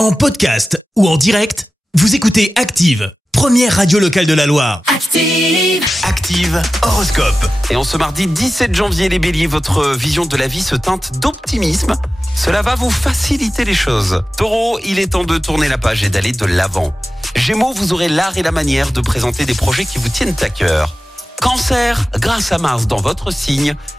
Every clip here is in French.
En podcast ou en direct, vous écoutez Active, première radio locale de la Loire. Active. Active Horoscope. Et en ce mardi 17 janvier, les béliers, votre vision de la vie se teinte d'optimisme. Cela va vous faciliter les choses. Taureau, il est temps de tourner la page et d'aller de l'avant. Gémeaux, vous aurez l'art et la manière de présenter des projets qui vous tiennent à cœur. Cancer, grâce à Mars dans votre signe,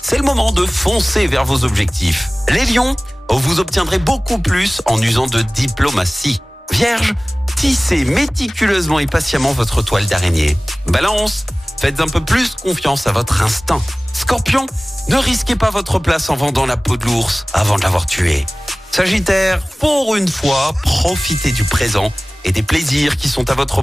c'est le moment de foncer vers vos objectifs. Les lions, vous obtiendrez beaucoup plus en usant de diplomatie. Vierge, tissez méticuleusement et patiemment votre toile d'araignée. Balance, faites un peu plus confiance à votre instinct. Scorpion, ne risquez pas votre place en vendant la peau de l'ours avant de l'avoir tué. Sagittaire, pour une fois, profitez du présent et des plaisirs qui sont à votre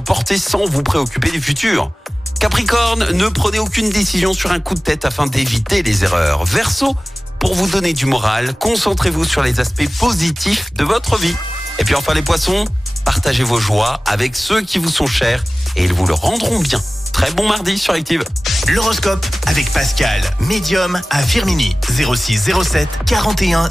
portée sans vous préoccuper du futur. Capricorne, ne prenez aucune décision sur un coup de tête afin d'éviter les erreurs. Verseau, pour vous donner du moral, concentrez-vous sur les aspects positifs de votre vie. Et puis enfin les poissons, partagez vos joies avec ceux qui vous sont chers et ils vous le rendront bien. Très bon mardi sur Active. L'horoscope avec Pascal, médium à Firmini. 06 07 41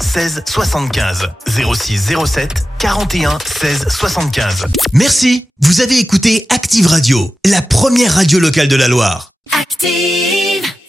16 75. 06 07 41 16 75. Merci, vous avez écouté Active Radio, la première radio locale de la Loire. Active.